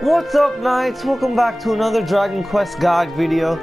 What's up Knights? Welcome back to another Dragon Quest guide video.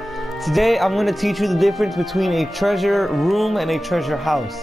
Today I'm going to teach you the difference between a treasure room and a treasure house.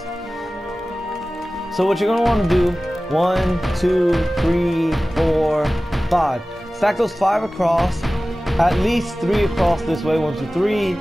So what you're going to want to do, one, two, three, four, five. Stack those five across, at least three across this way, one, two, three.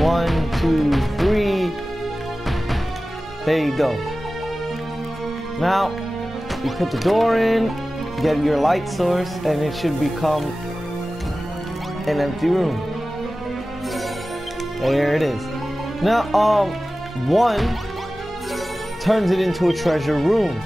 One, two, three. There you go. Now, you put the door in, get your light source, and it should become an empty room. There it is. Now, um, one turns it into a treasure room.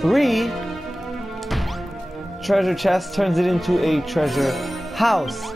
Three, treasure chest turns it into a treasure house.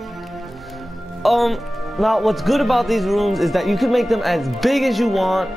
Um, now what's good about these rooms is that you can make them as big as you want,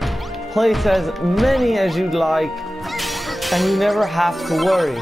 place as many as you'd like, and you never have to worry.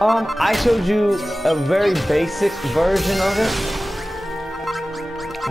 Um, I showed you a very basic version of it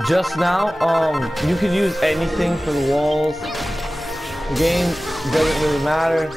just now. Um, you could use anything for the walls. The game doesn't really matter.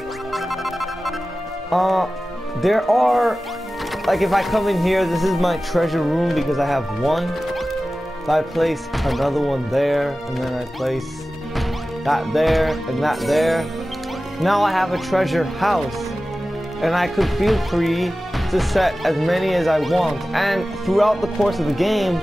Uh, there are, like if I come in here, this is my treasure room because I have one. If I place another one there, and then I place that there, and that there, now I have a treasure house. And I could feel free to set as many as I want. And throughout the course of the game,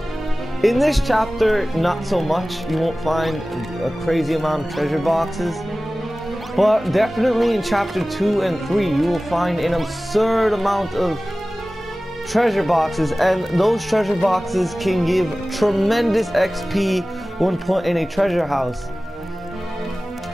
in this chapter, not so much. You won't find a crazy amount of treasure boxes. But definitely in chapter 2 and 3, you will find an absurd amount of treasure boxes. And those treasure boxes can give tremendous XP when put in a treasure house.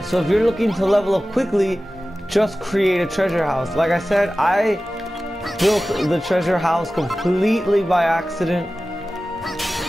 So if you're looking to level up quickly, just create a treasure house. Like I said, I built the treasure house completely by accident.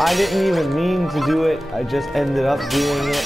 I didn't even mean to do it. I just ended up doing it.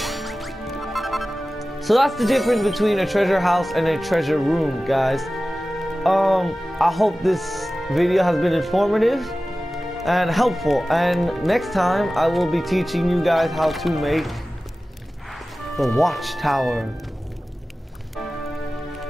So that's the difference between a treasure house and a treasure room, guys. Um, I hope this video has been informative and helpful. And next time, I will be teaching you guys how to make the watchtower.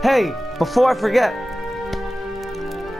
Hey, before I forget,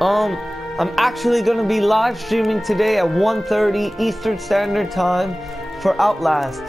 um, I'm actually going to be live streaming today at 1.30 Eastern Standard Time for Outlast.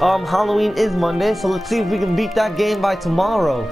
Um, Halloween is Monday, so let's see if we can beat that game by tomorrow.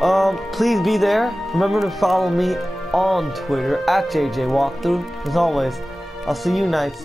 Um, please be there. Remember to follow me on Twitter at JJ Walkthrough. As always, I'll see you Knights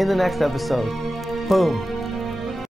in the next episode. Boom.